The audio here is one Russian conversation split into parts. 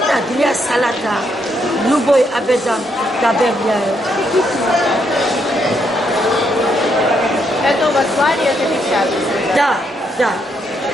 Это для салата. Любой обязан добавляет. Это у вас варит, это печатается. Да, да.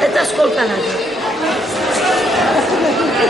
Это сколько надо?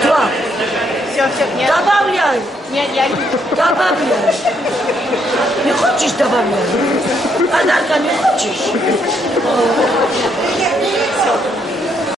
Два. Все, все, нет. Добавляй. Нет, я не... Добавляй. Не хочешь добавлять? Подарка не хочешь?